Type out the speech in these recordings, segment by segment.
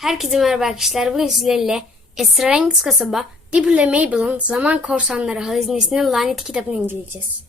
Herkese merhaba arkadaşlar. Bugün sizlerle Esrarengiz Kasaba Deep ile Mabel'ın Zaman Korsanları Hazinesinin Laneti kitabını inceleyeceğiz.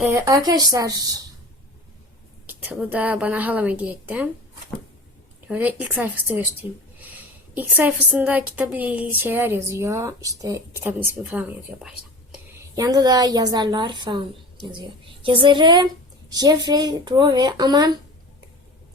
Ee, arkadaşlar kitabı da bana halam hediye etti. Şöyle ilk sayfasını göstereyim. İlk sayfasında kitapla ilgili şeyler yazıyor. İşte kitabın ismi falan yazıyor başta. Yanında da yazarlar falan yazıyor. Yazarı Jeffrey Rowe ama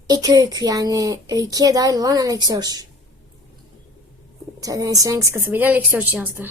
ek öykü yani öyküye dahil olan Alex Hirsch. Zaten Esrengiz kasabıyla Alex Hirsch yazdı.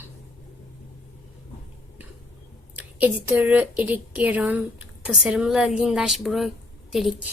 Editörü Eric Geron, tasarımlı Lindaş Broderick.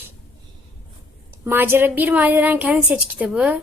Macera bir maceran kendi seç kitabı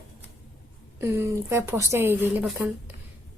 Hmm, ve poster ilgili bakın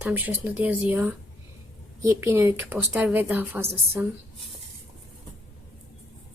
tam şurasında da yazıyor. Yepyeni öykü poster ve daha fazlası.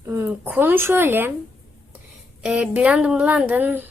Hmm, konu şöyle. E, Blandon Blandon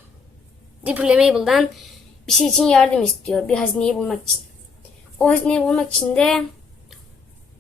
Dipple Mabel'dan bir şey için yardım istiyor. Bir hazineyi bulmak için. O hazineyi bulmak için de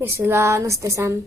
mesela nasıl desem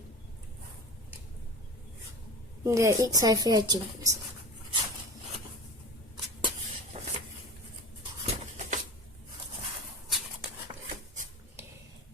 Şimdi ilk sayfayı açayım mesela.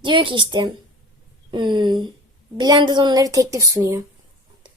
Diyor ki işte hmm, Blandon onları teklif sunuyor.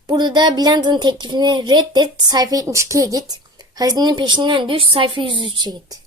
Burada da Blandon'ın teklifini reddet, sayfa 72'ye git. Hazinenin peşinden düş, sayfa 103'e git.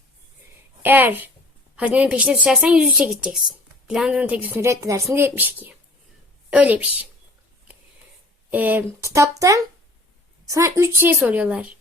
Eğer hazinenin peşine düşersen 103'e gideceksin. Blandon'ın teklifini reddedersin de 72'ye. Öyleymiş. Ee, kitapta sana 3 şey soruyorlar.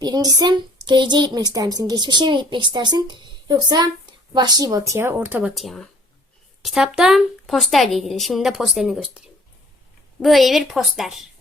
Birincisi geleceğe gitmek ister misin? Geçmişe mi gitmek istersin? Yoksa vahşi batıya, orta batıya? Kitapta posterle ilgili. Şimdi de posterini göstereyim. Böyle bir poster.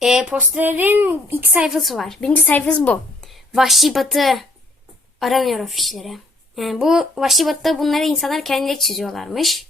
E, posterin ilk sayfası var. Birinci sayfası bu. Vahşi Batı aranıyor afişlere. Yani bu Vahşi Batı'da bunları insanlar kendileri çiziyorlarmış.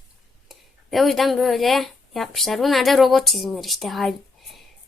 Ve o yüzden böyle yapmışlar. Bunlar da robot çizimleri işte.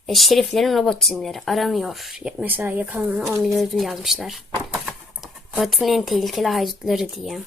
E, şeriflerin robot çizimleri aranıyor. Mesela yakalanan 10 milyon yazmışlar. Batı'nın en tehlikeli haydutları diye.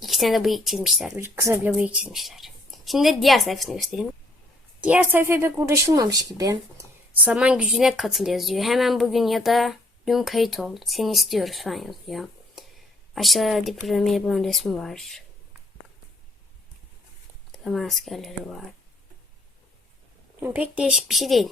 İki tane de bıyık çizmişler. Bir kısa bile bıyık çizmişler. Şimdi diğer sayfasını göstereyim. Diğer sayfaya pek uğraşılmamış gibi. Zaman gücüne katıl yazıyor. Hemen bugün ya da dün kayıt ol. Seni istiyoruz falan yazıyor. Aşağıda diplomaya bulan resmi var. Zaman askerleri var. Pek değişik bir şey değil.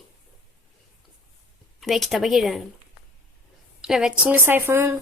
Ve kitaba girelim. Evet şimdi sayfanın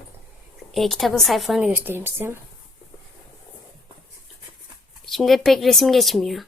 e, kitabın sayfalarını göstereyim size. Şimdi pek resim geçmiyor.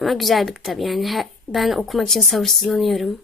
Ama güzel bir kitap yani. Her, ben okumak için sabırsızlanıyorum.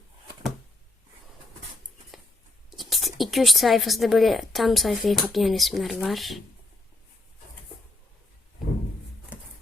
2-3 sayfası da böyle tam sayfayı kaplayan resimler var.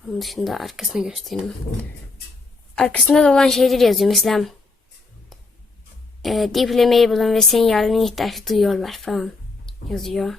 Onun dışında arkasını göstereyim. Arkasında da olan şeyler yazıyor. Mesela e, Deep ile Mabel'ın ve senin yardımına ihtiyaç duyuyorlar falan yazıyor.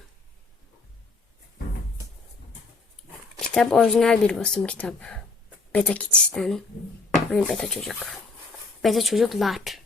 Kitap orijinal bir basım kitap. Beta Kids'ten. Yani beta çocuk. Beta çocuklar.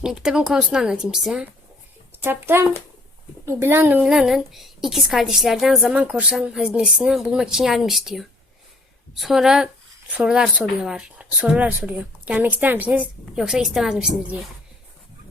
Şimdi kitabın konusunu anlatayım size. Kitapta Blandon Blandon ikiz kardeşlerden zaman korsan hazinesini bulmak için yardım istiyor. Sonra sorular soruyorlar. Sorular soruyor. Gelmek ister misiniz yoksa istemez misiniz diye.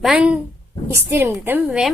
Ben isterim dedim ve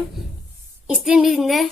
isterim dediğinde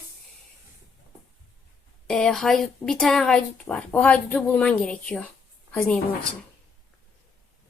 e, haydut, bir tane haydut var. O haydutu bulman gerekiyor. Hazineyi bulmak için.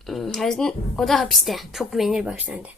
Hmm, Hazine, o da hapiste. Çok güvenilir bir.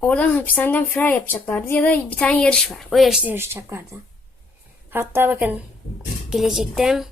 Oradan hapishaneden firar yapacaklardı ya da bir tane yarış var. O yarışta yarışacaklardı. Hatta bakın gelecekte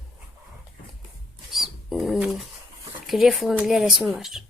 hmm, Griffin'in bile resmi var.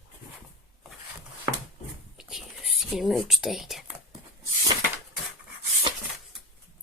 23'teydi.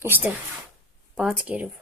İşte Bat Gerif.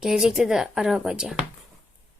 Gelecekte de arabacı.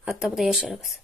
Hatta bu da yaş arabası.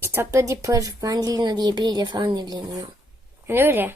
Kitapta Dipper, Vandelina diye biriyle falan evleniyor. Yani öyle.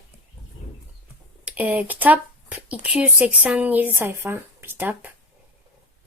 Ee, kitap 287 sayfa bir kitap.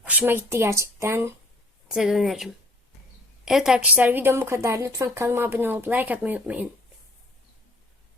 Hoşuma gitti gerçekten. Size de öneririm. Evet arkadaşlar videom bu kadar. Lütfen kanalıma abone olup like atmayı unutmayın.